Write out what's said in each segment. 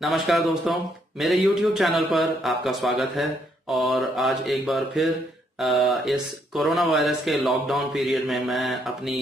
नमस्कार दोस्तों, मेरे YouTube चैनल पर आपका स्वागत है और आज एक बार फिर इस कोरोना वायरस के लॉकडाउन पीरियड में मैं अपनी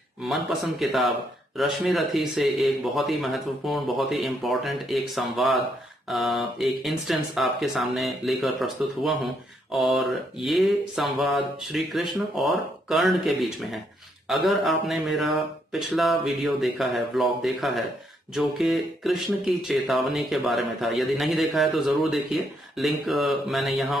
मनपसंद किताब रश्मि रथी से एक बहुत ही महत्वपूर्ण, बहुत ही इम्पोर्टेंट एक संवाद एक इंस्टेंस आपके सामने लेकर प्रस्तुत हुआ हूँ। और ये संवाद श्री कृष्ण और कर्ण के बीच में है। अगर आपने मेरा पिछला वीडियो देखा है ब्लॉग देखा है जो कि कृष्ण की चेतावनी के बारे में था। यदि नहीं देखा है तो ज़रूर देखिए। लिंक मैंने यहाँ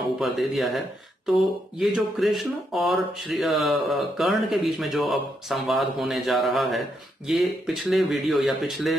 ऊपर दे दिया है। तो ये जो कृष्ण और श्री कर्ण के बीच में जो अब संवाद होने जा रहा है, ये पिछले वीडियो या पिछले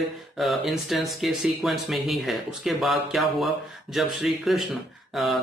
इंस्टेंस के सीक्वेंस में ही है। उसके बाद क्या हुआ? जब श्री कृष्ण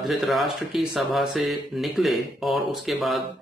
धृतराष्ट्र की सभा से निकले और उसके बाद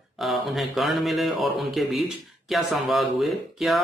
उन्हें कर्ण मिले और उनके बीच क्या संवाद हुए? क्या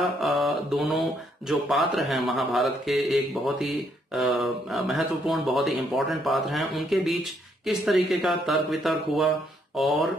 दोनों जो पात्र हैं महाभारत के एक बहुत ही महत्वपूर्ण, बहुत ही इंपॉर्टेंट पात्र हैं, उनके बीच किस तरीके का तर्क वितर्क हुआ और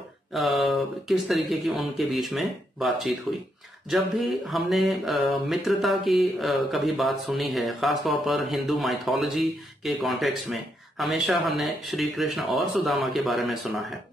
किस तरीके की उनके बीच में बातचीत हुई? जब भी हमने मित्रता की कभी बात सुनी है, खासतौर पर हिंदू माइथोलॉजी के कॉन्टेक्स्ट में, हमेशा हमने श्री कृष्ण और सुदामा के बारे में सुना है।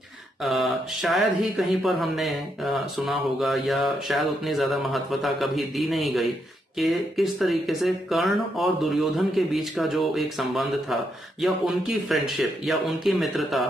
शायद ही कहीं पर हमने सुना होगा या शायद उतनी ज़्यादा महत्वता कभी दी नहीं गई कि किस तरीके से कर्ण और दुर्योधन के बीच का जो एक संबंध था या उनकी फ्रेंडशिप या उनकी मित्रता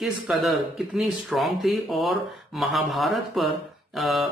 किस कदर कितनी स्ट्रांग थी और महाभारत पर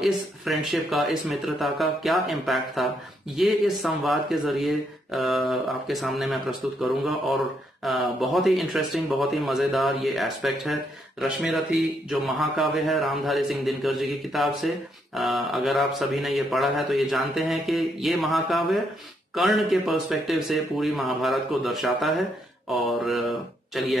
इस फ्रेंडशिप का, इस मित्रता का क्या इम्पैक्ट था, ये इस संवाद के ज़रिए आपके सामने मैं प्रस्तुत करूँगा और बहुत ही इंटरेस्टिंग बहुत ही मज़ेदार ये एस्पेक्ट है। रश्मि रथी जो महाकाव्य है, रामधारी सिंह दिनकर जी की किताब से अगर आप सभी ने ये पढ़ा है तो ये जानते हैं कि ये महाकाव्य कर्ण के पर्सपेक्टिव से पूरी महाभारत को दर्शाता है। और चलिए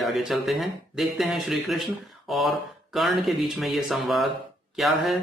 आगे चलते हैं। देखते हैं श्री कृष्ण और कर्ण के बीच में ये संवाद क्या है,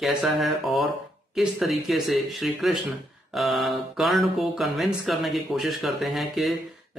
कैसा है और किस तरीके से श्री कृष्ण कर्ण को कन्विंस करने की कोशिश करते हैं कि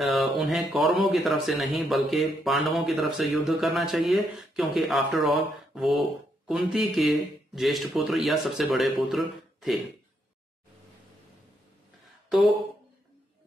उन्हें कौरवों की तरफ़ से नहीं, बल्कि पांडवों की तरफ़ से युद्ध करना चाहिए, क्योंकि आफ्टर ऑल वो कुंती के ज्येष्ठ पुत्र या सबसे बड़े पुत्र थे। तो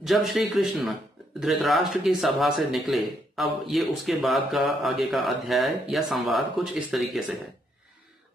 जब श्री कृष्ण धृतराष्ट्र की सभा से निकले, अब ये उसके बाद का आगे का अध्याय या संवाद कुछ इस तरीके से है।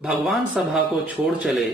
भगवान सभा को छोड़ चले,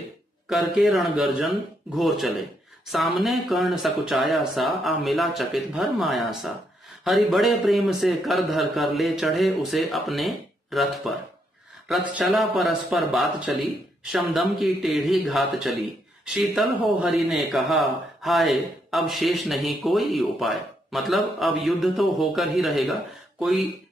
करके रणगर्जन घोर चले। सामने कर्ण सकुचाया सा, आ मिला चकित भर माया सा। हरि बड़े प्रेम से कर धर कर ले चढ़े उसे अपने रथ पर। रथ चला, परस्पर बात चली, शमदम की टेढ़ी घात चली। शीतल हो हरि ने कहा, हाय, अब शेष नहीं कोई उपाय। मतलब अब युद्ध तो होकर ही रहेगा। कोई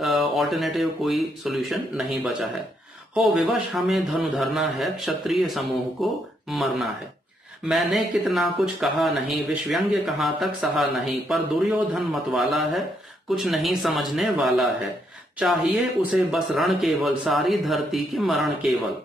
ऑल्टरनेटिव कोई सोल्यूशन नहीं बचा है। हो विवश हमें धनु धरना है, क्षत्रिय समूह को मरना है। मैंने कितना कुछ कहा नहीं विश्व्यंग्य कहा तक सहा नहीं, पर दुर्योधन मत वाला है, कुछ नहीं समझने वाला है। चाहिए उसे बस रण केवल, सारी धरती की मरण केवल।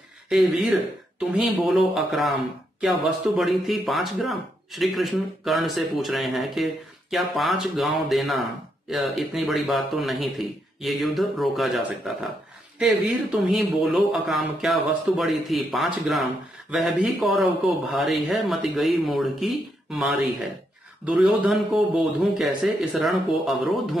हे वीर, तुम ही बोलो अक्राम, क्या वस्तु बड़ी थी पाँच ग्राम? श्री कृष्ण कर्ण से पूछ रहे हैं कि, क्या पाँच गाँव देना इतनी बड़ी बात तो नहीं थी? ये युद्ध रोका जा सकता था। हे वीर, तुम ही बोलो अकाम, क्या वस्तु बड़ी थी पाँच ग्राम? वह भी कौरव को भारी है, मत गई मूढ़ की मारी है। दुर्योधन को बोधू कैसे? इस रण को अवरोधू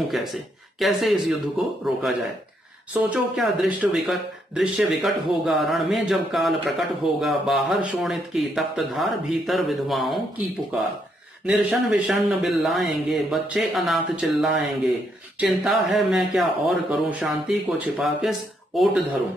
कैसे? कैसे इस युद्ध को रोका जाए? सोचो क्या दृष्ट विकट, दृश्य विकट होगा रण में जब काल प्रकट होगा। बाहर शोणित की तप्त धार, भीतर विधवाओं की पुकार। निर्शन विषण बिल्लाएँगे, बच्चे अनाथ चिल्लाएँगे। चिंता है मैं क्या और करूँ? शांति को छिपा किस ओट धरूं?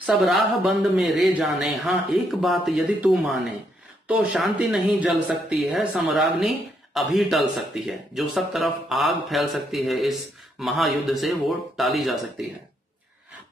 सब राह बंद में रे जाने। हाँ एक बात यदि तू माने तो शांति नहीं जल सकती है समराग्नि अभी टल सकती है। जो सब तरफ़ आग फैल सकती है, इस महायुद्ध से वो टाली जा सकती है।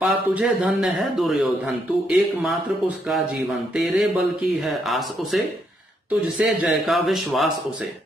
पा, तुझे धन्य है दुर्योधन, तू एकमात्र उसका जीवन। तेरे बल की है आस उसे, तुझसे जय का विश्वास उसे।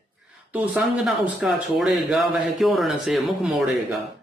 तू संग न उसका छोड़ेगा, वह क्यों रण से मुख मोड़ेगा?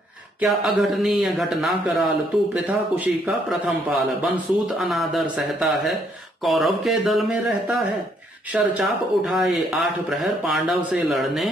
क्या अघटनीय घटना कराल तू प्रथा कुशी का प्रथम पाल? बनसूत अनादर सहता है, कौरव के दल में रहता है। शरचाप उठाए आठ प्रहर, पांडव से लड़ने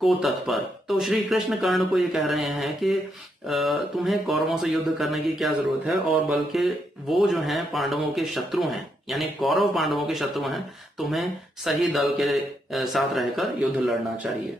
को तत्पर। तो श्री कृष्ण कर्ण को ये कह रहे हैं कि तुम्हें कौरवों से युद्ध करने की क्या ज़रूरत है? और बल्कि वो जो हैं, पांडवों के शत्रु हैं, यानी कौरव पांडवों के शत्रु हैं, तुम्हें सही दल के साथ रहकर युद्ध लड़ना चाहिए।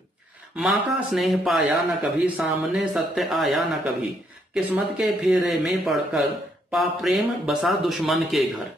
माँ का स्नेह पाया न कभी, सामने सत्य आया न कभी। किस्मत के फेरे में पड़कर पा प्रेम बसा दुश्मन के घर।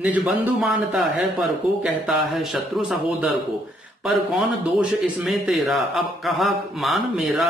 निज बंधु मानता है, पर को कहता है शत्रु सहोदर को। पर कौन दोष इसमें तेरा? अब कहा मान मेरा,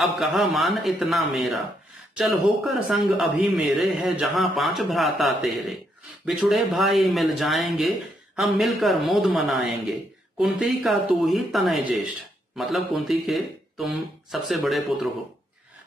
अब कहा मान इतना मेरा। चल होकर संग अभी मेरे है, जहाँ पाँच भ्राता तेरे। बिछुड़े भाई मिल जाएँगे, हम मिलकर मोद मनाएँगे। कुंती का तू ही तनय ज्येष्ठ। मतलब कुंती के तुम सबसे बड़े पुत्र हो।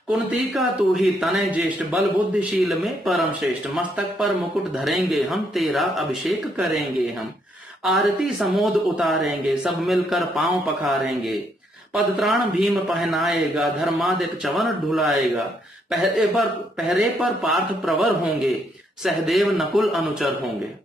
कुंती का तू ही तने ज्येष्ठ बल बुद्धिशील में परम श्रेष्ठ मस्तक पर मुकुट धरेंगे हम, तेरा अभिषेक करेंगे हम। आरती समोद उतारेंगे, सब मिलकर पाँव पखारेंगे। पदत्राण भीम पहनाएगा, धर्मादिक चवन ढुलाएगा। पहरे पर पहरे पर पार्थ प्रवर होंगे, सहदेव नकुल अनुचर होंगे।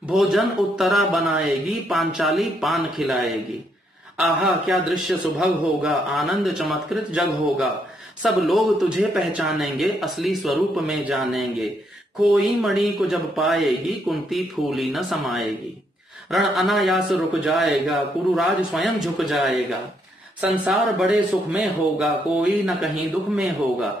भोजन उत्तरा बनाएगी, पांचाली पान खिलाएगी। आहा, क्या दृश्य सुभग होगा? आनंद चमत्कृत जग होगा। सब लोग तुझे पहचानेंगे, असली स्वरूप में जानेंगे। कोई मणि को जब पाएगी, कुंती फूली न समाएगी। रण अनायास रुक जाएगा, कुरुराज स्वयं झुक जाएगा। संसार बड़े सुख में होगा, कोई न कहीं दुख में होगा।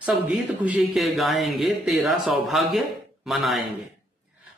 सब गीत खुशी के गाएँगे, तेरा सौभाग्य मनाएँगे।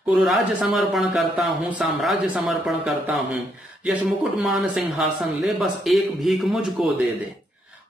कुरुराज समर्पण करता हूँ, साम्राज्य समर्पण करता हूँ। यश मुकुट मान सिंहासन ले, बस एक भीख मुझको दे दे।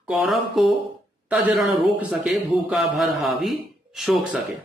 कौरव को तजरण रोक सके, भूखा भर हावी शोक सके।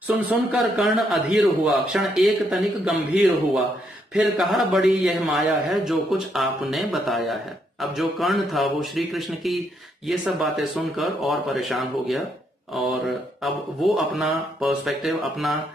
सुन सुनकर कर्ण अधीर हुआ, क्षण एक तनिक गंभीर हुआ। फिर कहा, बड़ी यह माया है, जो कुछ आपने बताया है। अब जो कर्ण था, वो श्री कृष्ण की ये सब बातें सुनकर और परेशान हो गया। और अब वो अपना पर्सपेक्टिव अपना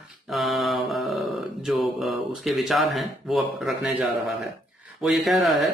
जो उसके विचार हैं, वो रखने जा रहा है। वो ये कह रहा है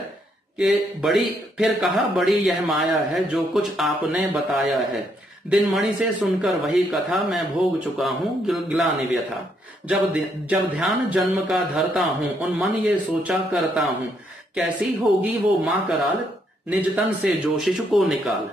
कि बड़ी, फिर कहा, बड़ी यह माया है जो कुछ आपने बताया है। दिन मणि से सुनकर वही कथा मैं भोग चुका हूँ ग्लानि व्यथा जब जब ध्यान जन्म का धरता हूँ, उन मन ये सोचा करता हूँ, कैसी होगी वो माँ कराल, निजतन से जो शिशु को निकाल।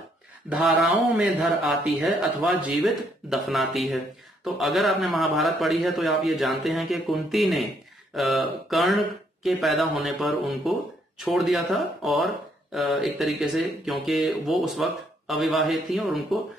धाराओं में धर आती है, अथवा जीवित दफनाती है। तो अगर आपने महाभारत पढ़ी है तो आप ये जानते हैं कि कुंती ने कर्ण के पैदा होने पर उनको छोड़ दिया था और एक तरीके से क्योंकि वो उस वक्त अविवाहित थी और उनको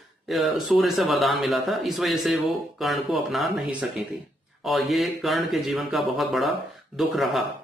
सूर्य से वरदान मिला था, इस वजह से वो कर्ण को अपना नहीं सकी थी। और ये कर्ण के जीवन का बहुत बड़ा दुख रहा।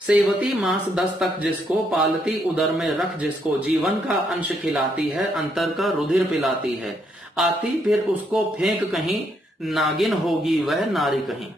सेवती मास दस तक जिसको, पालती उदर में रख जिसको, जीवन का अंश खिलाती है, अंतर का रुधिर पिलाती है। आती फिर उसको फेंक कहीं, नागिन होगी वह नारी कहीं,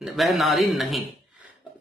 वह नारी नहीं।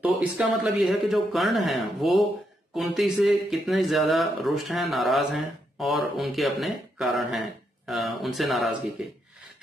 तो इसका मतलब यह है कि जो कर्ण है, वो कुंती से कितने ज़्यादा रुष्ट हैं, नाराज़ हैं और उनके अपने कारण हैं उनसे नाराज़गी के।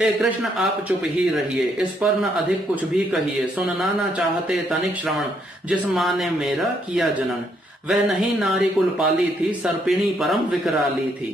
हे कृष्ण, आप चुप ही रहिए, इस पर न अधिक कुछ भी कहिए। सुनना ना चाहते तनिक श्रवण, जिस माँ ने मेरा किया जनन। वह नहीं नारी कुल पाली थी, सर्पिणी परम विकराली थी।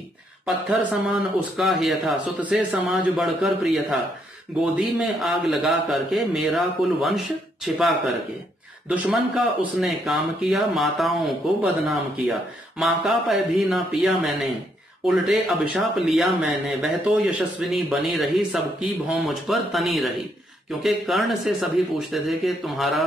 पत्थर समान उसका ही था सुत से समाज बढ़कर प्रिय था। गोदी में आग लगा करके मेरा कुल वंश छिपा करके। दुश्मन का उसने काम किया, माताओं को बदनाम किया। माँ का पै भी ना पिया मैंने, उल्टे अभिशाप लिया मैंने। वह तो यशस्विनी बनी रही, सबकी भौ मुझ पर तनी रही। क्योंकि कर्ण से सभी पूछते थे कि तुम्हारा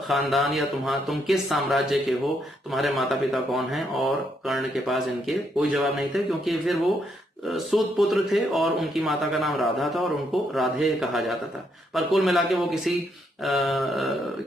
खानदान या तुम्हारा तुम किस साम्राज्य के हो? तुम्हारे माता पिता कौन हैं? और कर्ण के पास इनके कोई जवाब नहीं थे, क्योंकि फिर वो सूत पुत्र थे और उनकी माता का नाम राधा था और उनको राधे कहा जाता था। पर कुल मिला के वो किसी आ,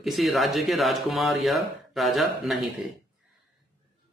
किसी राज्य के राजकुमार या राजा नहीं थे।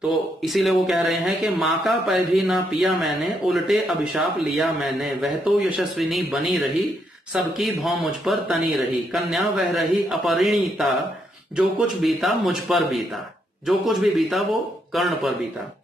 तो इसीलिए वो कह रहे हैं कि माँ का पै भी ना पिया मैंने उल्टे अभिशाप लिया मैंने वह तो यशस्विनी बनी रही सबकी भौ मुझ पर तनी रही कन्या वह रही अपरिणीता जो कुछ बीता मुझ पर बीता जो कुछ भी बीता वो कर्ण पर बीता।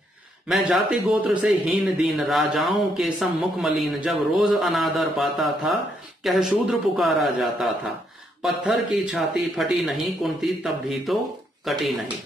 मैं जाति गोत्र से हीन दीन राजाओं के सम्मुख मलिन जब रोज अनादर पाता था, कह शूद्र पुकारा जाता था। पत्थर की छाती फटी नहीं, कुंती तब भी तो कटी नहीं।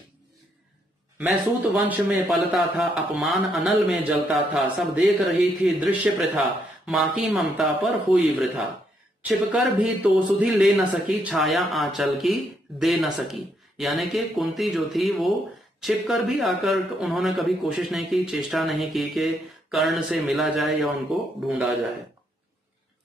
मैं सूत वंश में पलता था, अपमान अनल में जलता था। सब देख रही थी दृश्य प्रथा माँ की ममता पर हुई वृथा। छिपकर भी तो सुधी ले न सकी, छाया आंचल की दे न सकी। यानी कि कुंती जो थी वो छिपकर भी आकर उन्होंने कभी कोशिश नहीं की, चेष्टा नहीं की कि कर्ण से मिला जाए या उनको ढूंढा जाए।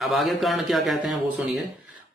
अब आगे कर्ण क्या कहते हैं वो सुनिए।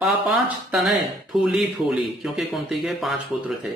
पा पाँच तनय फूली फूली, क्योंकि कुंती के पाँच पुत्र थे।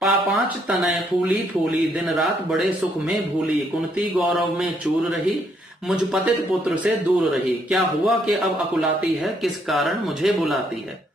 पापांच तनय फूली फूली दिन रात बड़े सुख में भूली, कुंती गौरव में चूर रही, मुझ पतित पुत्र से दूर रही। क्या हुआ कि अब अकुलाती है, किस कारण मुझे बुलाती है?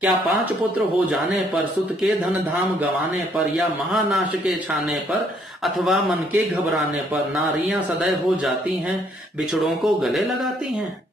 क्या पाँच पुत्र हो जाने पर सुत के धन धाम गवाने पर या महानाश के छाने पर अथवा मन के घबराने पर नारियाँ सदैव हो जाती हैं, बिछड़ों को गले लगाती हैं?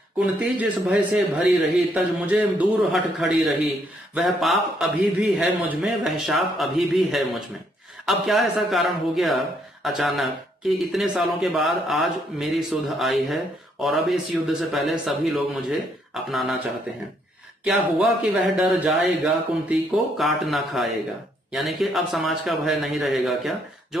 कुंती जिस भय से भरी रही, तज मुझे दूर हट खड़ी रही। वह पाप अभी भी है मुझमें, वह शाप अभी भी है मुझमें। अब क्या ऐसा कारण हो गया अचानक कि इतने सालों के बाद आज मेरी सुध आई है और अब इस युद्ध से पहले सभी लोग मुझे अपनाना चाहते हैं? क्या हुआ कि वह डर जाएगा, कुंती को काट ना खाएगा? यानी कि अब समाज का भय नहीं रहेगा क्या? जो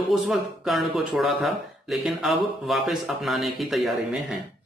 उस वक्त कर्ण को छोड़ा था, लेकिन अब वापस अपनाने की तैयारी में है।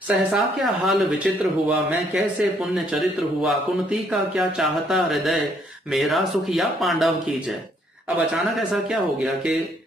सहसा क्या हाल विचित्र हुआ? मैं कैसे पुण्य चरित्र हुआ? कुंती का क्या चाहता हृदय? मेरा सुख या पांडव की जय? अब अचानक ऐसा क्या हो गया कि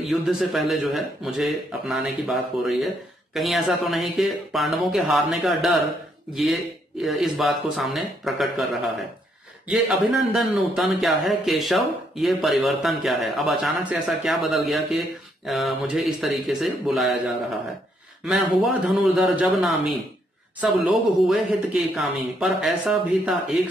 युद्ध से पहले जो है, मुझे अपनाने की बात हो रही है। कहीं ऐसा तो नहीं कि पांडवों के हारने का डर ये इस बात को सामने प्रकट कर रहा है। ये अभिनंदन नूतन क्या है? केशव ये परिवर्तन क्या है? अब अचानक से ऐसा क्या बदल गया कि आ, मुझे इस तरीके से बुलाया जा रहा है। मैं हुआ धनुर्धर जब नामी सब लोग हुए हित के कामी पर ऐसा भी था एक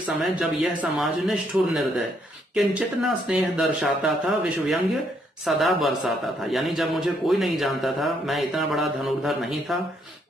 समय जब यह समाज निष्ठुर निर्दय। किंचित न स्नेह दर्शाता था विश्वव्यंग्य सदा बरसाता था। यानी जब मुझे कोई नहीं जानता था मैं इतना बड़ा धनुर्धर नहीं था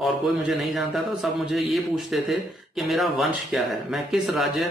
और कोई मुझे नहीं जानता था सब मुझे ये पूछते थे कि मेरा वंश क्या है? मैं किस राज्य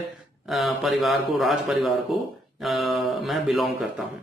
परिवार को, राज परिवार को मैं बिलोंग करता हूँ?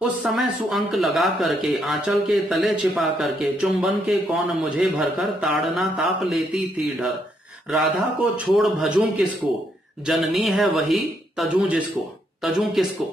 उस समय सुअंक लगा करके, आंचल के तले छिपा करके, चुंबन के कौन मुझे भरकर ताड़ना ताप लेती थी डर? राधा को छोड़ भजू किसको? जननी है वही, तजू जिसको? तजू किसको?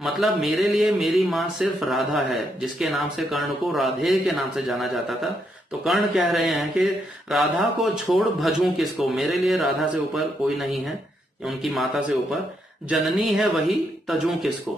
मतलब मेरे लिए मेरी माँ सिर्फ़ राधा है, जिसके नाम से कर्ण को राधे के नाम से जाना जाता था। तो कर्ण कह रहे हैं कि राधा को छोड़ भजू किसको? मेरे लिए राधा से ऊपर कोई नहीं है, उनकी माता से ऊपर। जननी है वही, तजू किसको?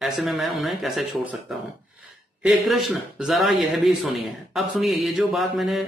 ऐसे में मैं उन्हें कैसे छोड़ सकता हूँ? हे कृष्ण, जरा यह भी सुनिए। अब सुनिए, ये जो बात मैंने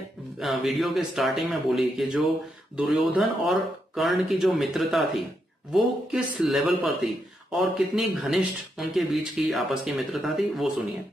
वीडियो के स्टार्टिंग में बोली कि जो दुर्योधन और कर्ण की जो मित्रता थी, वो किस लेवल पर थी और कितनी घनिष्ठ उनके बीच की आपस की मित्रता थी, वो सुनिए।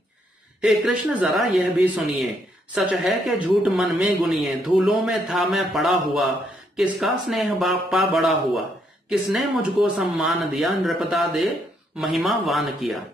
हे कृष्ण, जरा यह भी सुनिए सच है कि झूठ मन में गुनिए, धूलों में था मैं पड़ा हुआ। किसका स्नेह बापा बड़ा हुआ? किसने मुझको सम्मान दिया? नृपता दे महिमा वान किया।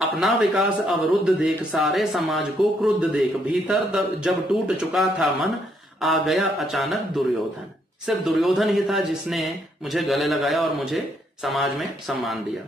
अपना विकास अवरुद्ध देख, सारे समाज को क्रुद्ध देख। भीतर जब टूट चुका था मन, आ गया अचानक दुर्योधन। सिर्फ़ दुर्योधन ही था जिसने मुझे गले लगाया और मुझे समाज में सम्मान दिया।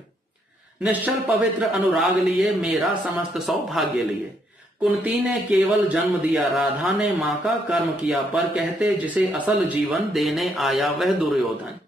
निश्चल पवित्र अनुराग लिए, मेरा समस्त सौभाग्य लिए। कुंती ने केवल जन्म दिया, राधा ने माँ का कर्म किया, पर कहते जिसे असल जीवन देने आया वह दुर्योधन।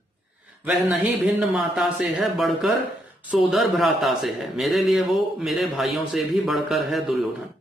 वह नहीं भिन्न माता से है, बढ़कर सोदर भ्राता से है। मेरे लिए वो मेरे भाइयों से भी बढ़कर है दुर्योधन।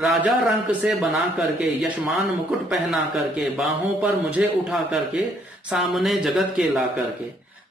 राजा रंक से बना करके, यशमान मुकुट पहना करके, बाहों पर मुझे उठा करके, सामने जगत के ला करके,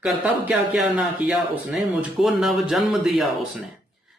कर्तव्य क्या क्या ना किया उसने, मुझको नव जन्म दिया उसने।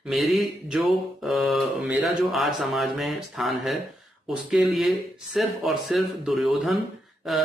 मेरी जो आ, मेरा जो आज समाज में स्थान है उसके लिए सिर्फ़ और सिर्फ़ दुर्योधन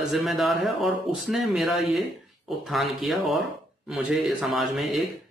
जिम्मेदार है और उसने मेरा ये उत्थान किया और मुझे समाज में एक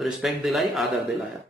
रिस्पेक्ट दिलाई आदर दिलाया।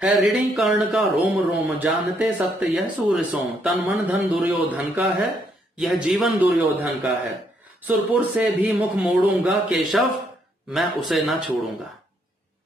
है रीडिंग कर्ण का रोम रोम जानते सत्य यह सूर्य सोम। तन मन धन दुर्योधन का है यह जीवन दुर्योधन का है। सुरपुर से भी मुख मोड़ूँगा केशव मैं उसे ना छोड़ूँगा।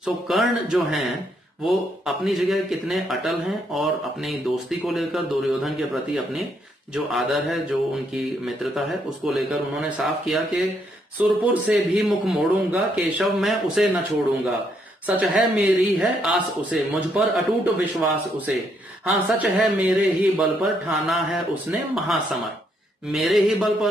सो कर्ण जो हैं, वो अपनी जगह कितने अटल हैं और अपनी दोस्ती को लेकर, दुर्योधन के प्रति अपनी जो आदर है, जो उनकी मित्रता है, उसको लेकर उन्होंने साफ़ किया कि सुरपुर से भी मुख मोड़ूँगा, केशव मैं उसे न छोड़ूँगा। सच है मेरी है आस उसे, मुझ पर अटूट विश्वास उसे। हाँ सच है मेरे ही बल पर ठाना है उसने महासमर। मेरे ही बल पर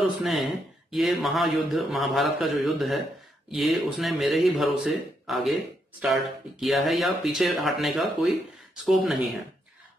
उसने ये महायुद्ध, महाभारत का जो युद्ध है, ये उसने मेरे ही भरोसे आगे स्टार्ट किया है या पीछे हटने का कोई स्कोप नहीं है।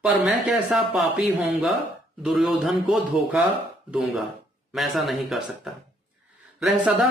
पर मैं कैसा पापी होऊँगा, दुर्योधन को धोखा दूँगा। मैं ऐसा नहीं कर सकता। रह सदा,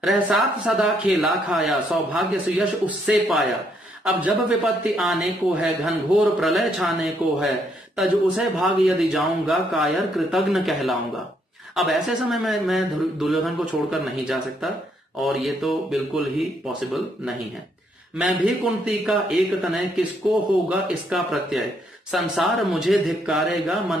रह साथ सदा खेला खाया सौभाग्य सुयश उससे पाया। अब जब विपत्ति आने को है घनघोर प्रलय छाने को है, तज उसे भाग यदि जाऊँगा, कायर कृतज्ञ कहलाऊँगा। अब ऐसे समय में मैं दुर्योधन को छोड़कर नहीं जा सकता, और ये तो बिल्कुल ही पॉसिबल नहीं है। मैं भी कुंती का एक तनय किसको होगा इसका प्रत्यय। संसार मुझे धिक्कारेगा, मन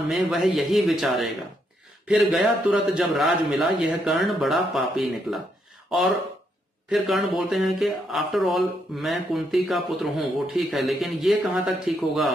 में वह यही विचारेगा। फिर गया तुरंत जब राज मिला, यह कर्ण बड़ा पापी निकला। और फिर कर्ण बोलते हैं कि आफ्टर ऑल मैं कुंती का पुत्र हूँ, वो ठीक है, लेकिन ये कहाँ तक ठीक होगा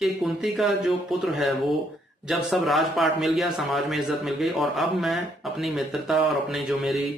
कि कुंती का जो पुत्र है, वो जब सब राजपाट मिल गया, समाज में इज़्ज़त मिल गई, और अब मैं अपनी मित्रता और अपनी जो मेरी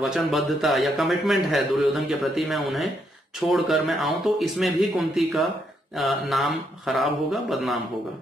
वचनबद्धता या कमिटमेंट है दुर्योधन के प्रति, मैं उन्हें छोड़कर मैं आऊँ तो इसमें भी कुंती का नाम खराब होगा, बदनाम होगा।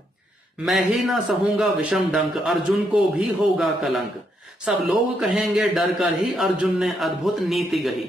मैं ही ना सहूँगा विषम डंक, अर्जुन को भी होगा कलंक। सब लोग कहेंगे, डर कर ही अर्जुन ने अद्भुत नीति गही।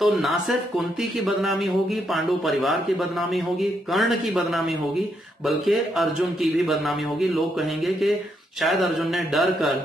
तो ना सिर्फ़ कुंती की बदनामी होगी, पांडु परिवार की बदनामी होगी, कर्ण की बदनामी होगी, बल्कि अर्जुन की भी बदनामी होगी। लोग कहेंगे कि शायद अर्जुन ने डर कर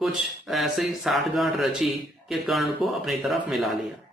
कुछ ऐसी साठ गांठ रची कि कर्ण को अपनी तरफ़ मिला लिया।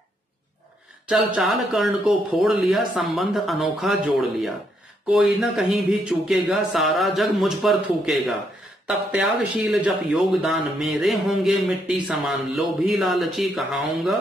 चल चाल कर्ण को फोड़ लिया, संबंध अनोखा जोड़ लिया। कोई न कहीं भी चूकेगा, सारा जग मुझ पर थूकेगा। तब त्यागशील जब योगदान, मेरे होंगे मिट्टी समान। लोभी लालची कहाऊँगा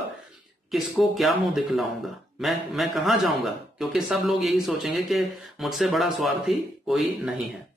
किसको क्या मुँह दिखलाऊँगा? मैं मैं कहा जाऊँगा? क्योंकि सब लोग यही सोचेंगे कि मुझसे बड़ा स्वार्थी कोई नहीं है।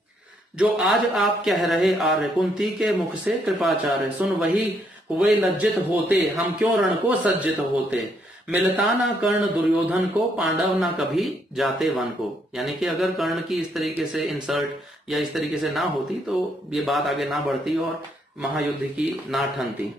जो आज आप कह रहे आर्य कुंती के मुख से कृपाचार्य, सुन वही हुए लज्जित होते। हम क्यों रण को सज्जित होते? मिलता ना कर्ण दुर्योधन को, पांडव ना कभी जाते वन को। यानी कि अगर कर्ण की इस तरीके से इंसर्ट या इस तरीके से ना होती तो ये बात आगे ना बढ़ती और महायुद्ध की ना ठनती।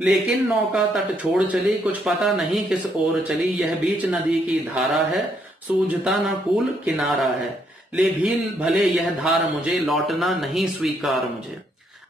लेकिन नौका तट छोड़ चली, कुछ पता नहीं किस ओर चली। यह बीच नदी की धारा है, सूझता ना कूल किनारा है। ले भील, भले यह धार मुझे, लौटना नहीं स्वीकार मुझे।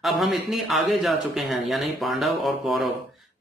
अब हम इतनी आगे जा चुके हैं, यानी पांडव और कौरव,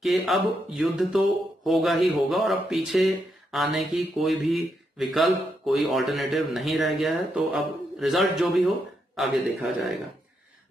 के अब युद्ध तो होगा ही होगा और अब पीछे आने की कोई भी विकल्प, कोई ऑल्टरनेटिव नहीं रह गया है। तो अब रिज़ल्ट जो भी हो, आगे देखा जाएगा।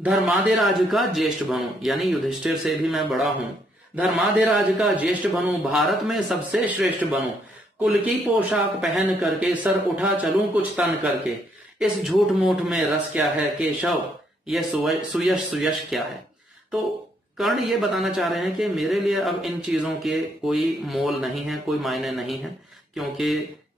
धर्माधिराज का ज्येष्ठ बनू यानी युधिष्ठिर से भी मैं बड़ा हूँ। धर्माधिराज का ज्येष्ठ बनू भारत में सबसे श्रेष्ठ बनू कुल की पोशाक पहन करके सर उठा चलू कुछ तन करके। इस झूठ मूठ में रस क्या है, केशव? यह सुयश सुयश क्या है? तो कर्ण ये बताना चाह रहे हैं कि मेरे लिए अब इन चीज़ों के कोई मोल नहीं है, कोई मायने नहीं है, क्योंकि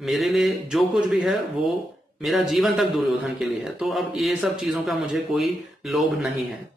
मेरे लिए जो कुछ भी है वो मेरा जीवन तक दुर्योधन के लिए है। तो अब ये सब चीज़ों का मुझे कोई लोभ नहीं है।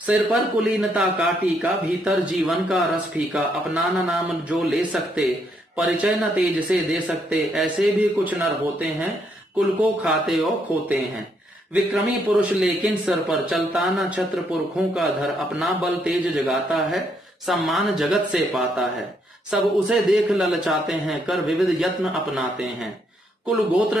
सिर पर कुलीनता का टीका, भीतर जीवन का रस फीका अपना नाम जो ले सकते, परिचय न तेज से दे सकते, ऐसे भी कुछ नर होते हैं, कुल को खाते और खोते हैं। विक्रमी पुरुष लेकिन सर पर चलता न छत्र पुरखों का धर अपना बल तेज जगाता है, सम्मान जगत से पाता है। सब उसे देख ललचाते हैं, कर विविध यत्न अपनाते हैं। कुल गोत्र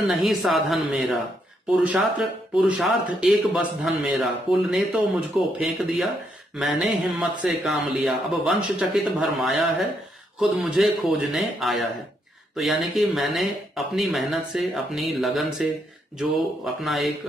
नहीं साधन मेरा। पुरुषार्थ पुरुषार्थ एक बस धन मेरा। कुल ने तो मुझको फेंक दिया, मैंने हिम्मत से काम लिया। अब वंश चकित भरमाया है, खुद मुझे खोजने आया है। तो यानी कि मैंने अपनी मेहनत से, अपनी लगन से जो अपना एक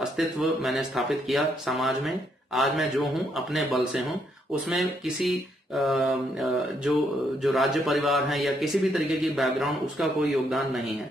अस्तित्व मैंने स्थापित किया समाज में। आज मैं जो हूँ, अपने बल से हूँ। उसमें किसी जो जो राज्य परिवार है या किसी भी तरीके की बैकग्राउंड उसका कोई योगदान नहीं है।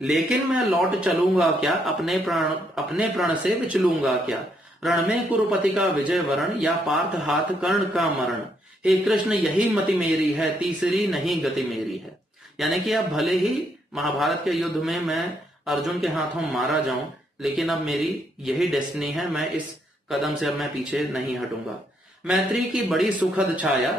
लेकिन मैं लौट चलूँगा क्या? अपने प्राण, अपने प्रण से विचलूँगा क्या? रण में कुरुपति का विजय वरण या पार्थ हाथ कर्ण का मरण? हे कृष्ण, यही मति मेरी है, तीसरी नहीं गति मेरी है। यानी कि अब भले ही महाभारत के युद्ध में मैं अर्जुन के हाथों मारा जाऊँ, लेकिन अब मेरी यही डेस्टिनी है, मैं इस कदम से अब मैं पीछे नहीं हटूँगा। मैत्री की बड़ी सुखद छाया,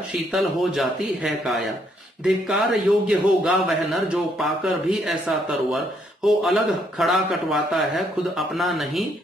शीतल हो जाती है काया। धिक्कार योग्य होगा वह नर जो पाकर भी ऐसा तरवर। हो अलग खड़ा कटवाता है, खुद अपना नहीं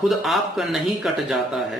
खुद आप का नहीं कट जाता है।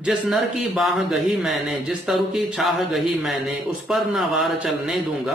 जिस नर की बाह गही मैंने, जिस तरु की छाह गही मैंने, उस पर न वार चलने दूँगा।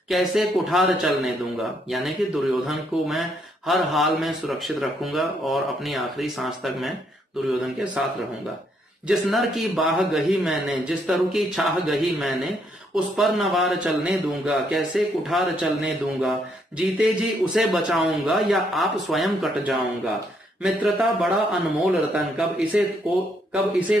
कैसे कुठार चलने दूँगा? यानी कि दुर्योधन को मैं हर हाल में सुरक्षित रखूँगा और अपनी आखिरी सांस तक मैं दुर्योधन के साथ रहूँगा। जिस नर की बाह गही मैंने, जिस तरु की छाह गही मैंने, उस पर नवार चलने दूँगा। कैसे कुठार चलने दूँगा? जीते जी उसे बचाऊँगा या आप स्वयं कट जाऊँगा? मित्रता बड़ा अनमोल रतन, कब इसे को कब इसे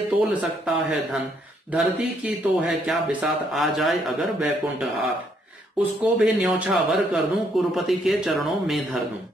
तोल सकता है धन? धरती की तो है क्या बिसात? आ जाए अगर वैकुंठ हाथ। उसको भी न्योछा वर कर दूँ, कुरुपति के चरणों में धर दूँ।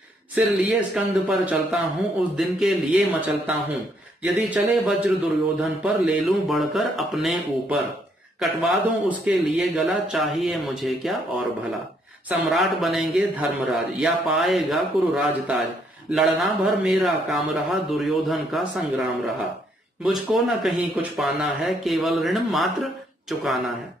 सिर लिए स्कंद पर चलता हूँ, उस दिन के लिए मचलता हूँ। यदि चले वज्र दुर्योधन पर, ले लू बढ़कर अपने ऊपर। कटवा दूँ उसके लिए गला, चाहिए मुझे क्या और भला? सम्राट बनेंगे धर्मराज, या पाएगा कुरु राजताज लड़ना भर मेरा काम रहा, दुर्योधन का संग्राम रहा। मुझको न कहीं कुछ पाना है, केवल ऋण मात्र चुकाना है।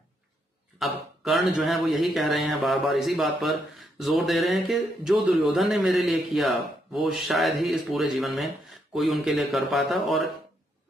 अब कर्ण जो है वो यही कह रहे हैं बार बार इसी बात पर ज़ोर दे रहे हैं कि जो दुर्योधन ने मेरे लिए किया, वो शायद ही इस पूरे जीवन में कोई उनके लिए कर पाता और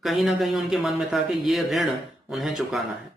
कहीं ना कहीं उनके मन में था कि ये ऋण उन्हें चुकाना है।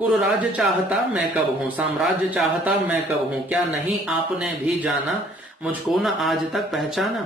कुरु राज्य चाहता मैं कब हूँ, साम्राज्य चाहता मैं कब हूँ, क्या नहीं आपने भी जाना, मुझको ना आज तक पहचाना?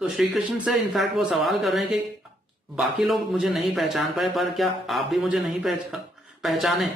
तो श्री कृष्ण से इनफैक्ट वो सवाल कर रहे हैं कि बाकी लोग मुझे नहीं पहचान पाए, पर क्या आप भी मुझे नहीं पहचान पहचाने?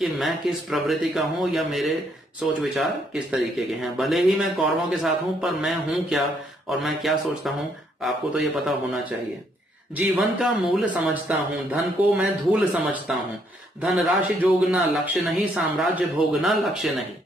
कि मैं किस प्रवृत्ति का हूँ या मेरे सोच विचार किस तरीके के हैं। भले ही मैं कौरवों के साथ हूँ, पर मैं हूँ क्या और मैं क्या सोचता हूँ, आपको तो ये पता होना चाहिए। जीवन का मूल समझता हूँ, धन को मैं धूल समझता हूँ। धन राशि जोगना लक्ष्य नहीं, साम्राज्य भोगना लक्ष्य नहीं।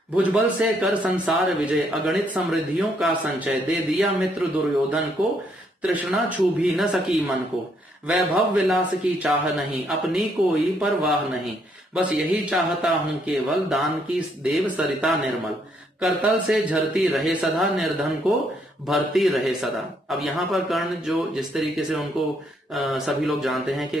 भुजबल से कर संसार विजय, अगणित समृद्धियों का संचय। दे दिया मित्र दुर्योधन को, तृष्णा छू भी न सकी मन को। वैभव विलास की चाह नहीं अपनी कोई परवाह नहीं। बस यही चाहता हूँ केवल दान की देव सरिता निर्मल। करतल से झरती रहे सदा निर्धन को भरती रहे सदा। अब यहाँ पर कर्ण जो जिस तरीके से उनको आ, सभी लोग जानते हैं कि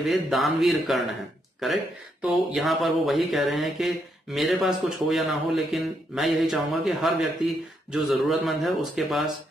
वे दानवीर कर्ण हैं करेक्ट तो यहाँ पर वो वही कह रहे हैं कि मेरे पास कुछ हो या ना हो लेकिन मैं यही चाहूँगा कि हर व्यक्ति जो जरूरतमंद है उसके पास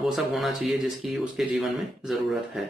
वो सब होना चाहिए जिसकी उसके जीवन में ज़रूरत है।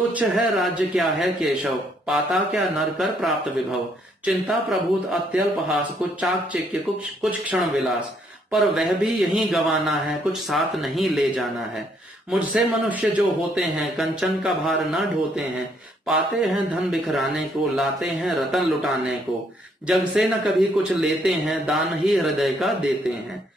तुच्छ है राज्य क्या है केशव? पाता क्या नर कर प्राप्त विभव? चिंता प्रभुत अत्यल्प हास, कुछ चाक चिक्य, कुछ कुछ क्षण विलास। पर वह भी यही गवाना है, कुछ साथ नहीं ले जाना है। मुझसे मनुष्य जो होते हैं, कंचन का भार न ढोते हैं। पाते हैं धन बिखराने को, लाते हैं रतन लुटाने को। जग से न कभी कुछ लेते हैं, दान ही हृदय का देते हैं।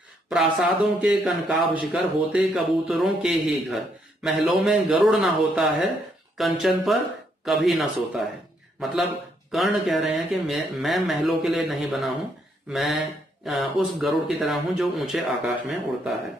प्रासादों के कनकाभ शिखर होते कबूतरों के ही घर। महलों में गरुड़ न होता है कंचन पर कभी न सोता है। मतलब कर्ण कह रहे हैं कि मैं मैं महलों के लिए नहीं बना हूँ, मैं उस गरुड़ की तरह हूँ जो ऊँचे आकाश में उड़ता है।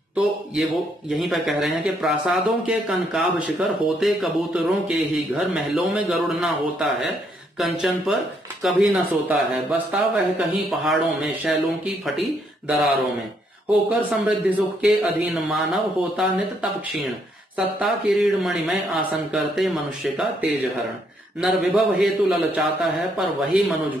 तो ये वो, यहीं पर कह रहे हैं कि प्रासादों के कनकाभ शिखर होते कबूतरों के ही घर, महलों में गरुड़ ना होता है, कंचन पर कभी न सोता है। बसता वह कहीं पहाड़ों में, शैलों की फटी दरारों में। होकर समृद्धि सुख के अधीन मानव होता नित तप क्षीण। सत्ता किरीड़ में आसन करते मनुष्य का तेज हरण। नर विभव हेतु ललचाता है, पर वही मनुज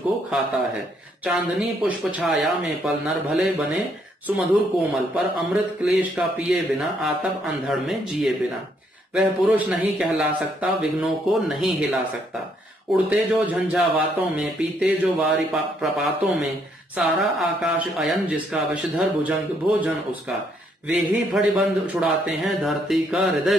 को खाता है। चांदनी पुष्प छाया में पल नर भले बने, सुमधुर कोमल पर अमृत क्लेश का पिए बिना, आतप अंधड़ में जिए बिना। वह पुरुष नहीं कहला सकता, विघ्नों को नहीं हिला सकता। उड़ते जो झंझावातों में, पीते जो वारी प्रपातों में, सारा आकाश अयन जिसका विषधर भुजंग भोजन उसका। वे ही फड़िबंद छुड़ाते हैं, धरती का हृदय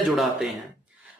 जुड़ाते हैं।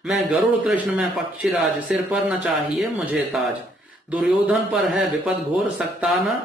मैं गरुड़ कृष्ण, में पक्षीराज सिर पर न चाहिए मुझे ताज। दुर्योधन पर है विपद घोर, सकता न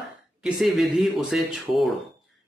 किसी विधि उसे छोड़।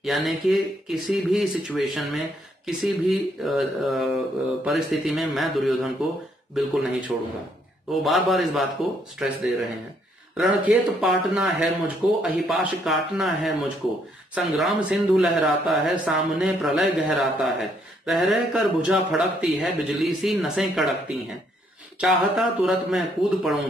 यानी कि किसी भी सिचुएशन में, किसी भी परिस्थिति में मैं दुर्योधन को बिल्कुल नहीं छोड़ूँगा। तो बार बार इस बात को स्ट्रेस दे रहे हैं। रणखेत पाटना है मुझको, अहिपाश काटना है मुझको। संग्राम सिंधु लहराता है, सामने प्रलय गहराता है। रह रह कर बुझा फड़कती है, बिजली सी नसें कड़कती हैं। चाहता तुरंत मैं कूद पड़ू,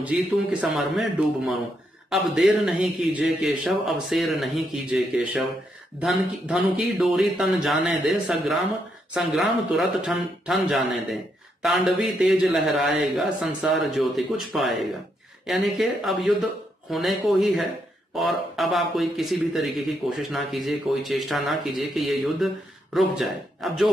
जीतू कि समर में डूब मरूं। अब देर नहीं कीजिए केशव, अब शेर नहीं कीजिए केशव। धन की, धनु की डोरी तन जाने दे, संग्राम संग्राम तुरंत ठन जाने दे। तांडवी तेज लहराएगा, संसार ज्योति कुछ पाएगा। यानी कि अब युद्ध होने को ही है। और अब आप कोई किसी भी तरीके की कोशिश ना कीजिए, कोई चेष्टा ना कीजिए कि ये युद्ध रुक जाए। अब जो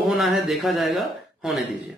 होना है देखा जाएगा, होने दीजिए।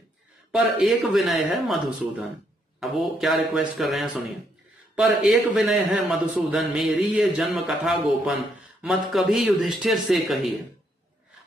पर एक विनय है मधुसूदन। अब वो क्या रिक्वेस्ट कर रहे हैं सुनिए। पर एक विनय है मधुसूदन, मेरी ये जन्म कथा गोपन, मत कभी युधिष्ठिर से कहिए।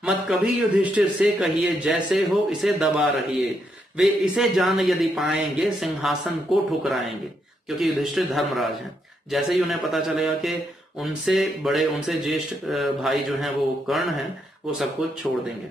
मत कभी युधिष्ठिर से कहिए, जैसे हो इसे दबा रहिए। वे इसे जान यदि पाएँगे, सिंहासन को ठुकराएँगे, क्योंकि युधिष्ठिर धर्मराज हैं। जैसे ही उन्हें पता चलेगा कि उनसे बड़े, उनसे ज्येष्ठ भाई जो हैं वो कर्ण हैं, वो सब कुछ छोड़ देंगे।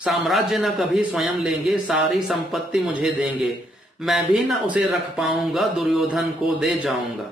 साम्राज्य न कभी स्वयं लेंगे, सारी संपत्ति मुझे देंगे। मैं भी ना उसे रख पाऊँगा, दुर्योधन को दे जाऊँगा।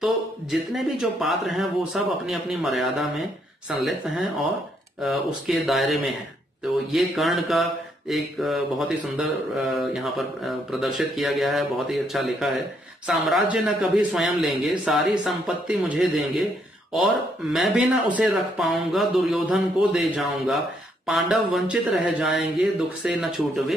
तो जितने भी जो पात्र हैं, वो सब अपनी अपनी मर्यादा में संलिप्त हैं और उसके दायरे में हैं। तो ये कर्ण का एक बहुत ही सुंदर यहाँ पर प्रदर्शित किया गया है, बहुत ही अच्छा लिखा है। साम्राज्य न कभी स्वयं लेंगे, सारी संपत्ति मुझे देंगे, और मैं भी ना उसे रख पाऊँगा, दुर्योधन को दे जाऊँगा। पांडव वंचित रह जाएँगे, दुख से न छूटवे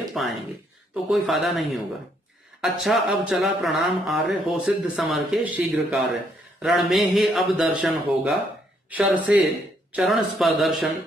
पाएँगे। तो कोई फ़ायदा नहीं होगा। अच्छा अब चला प्रणाम आर्य, हो सिद्ध समर के शीघ्र कार्य। रण में ही अब दर्शन होगा। शर से चरण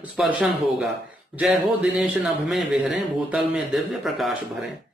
स्पर्शन होगा। जय हो दिनेश नभ में विहरे, भूतल में दिव्य प्रकाश भरे।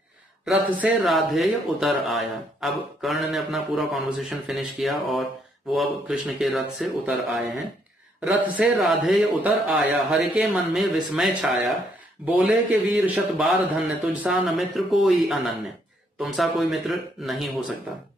रथ से राधेय उतर आया। अब कर्ण ने अपना पूरा कॉन्वर्सेशन फिनिश किया और वो अब कृष्ण के रथ से उतर आए हैं। रथ से राधेय उतर आया, हरि के मन में विस्मय छाया। बोले के वीर शत बार धन्य, तुझसा न मित्र कोई अनन्य। तुमसा कोई मित्र नहीं हो सकता।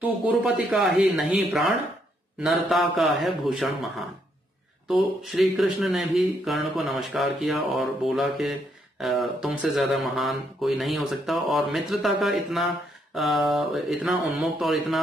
तू कुरुपति का ही नहीं प्राण, नरता का है भूषण महान। तो श्री कृष्ण ने भी कर्ण को नमस्कार किया और बोला कि तुमसे ज़्यादा महान कोई नहीं हो सकता। और मित्रता का इतना इतना उन्मुक्त और इतना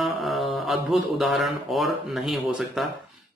अद्भुत उदाहरण और नहीं हो सकता।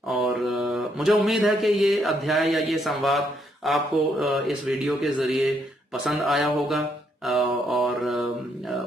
और मुझे उम्मीद है कि ये अध्याय या ये संवाद आपको इस वीडियो के ज़रिए पसंद आया होगा। और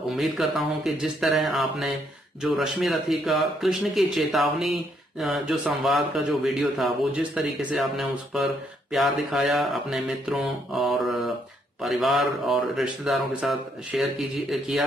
उम्मीद करता हूँ कि जिस तरह आपने जो रश्मि रथी का, कृष्ण की चेतावनी जो संवाद का जो वीडियो था, वो जिस तरीके से आपने उस पर प्यार दिखाया अपने मित्रों और परिवार और रिश्तेदारों के साथ शेयर कीजिए, किया।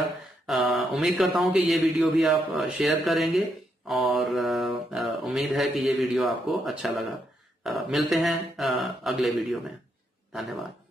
उम्मीद करता हूँ कि ये वीडियो भी आप शेयर करेंगे और उम्मीद है कि ये वीडियो आपको अच्छा लगा। मिलते हैं अगले वीडियो में। धन्यवाद।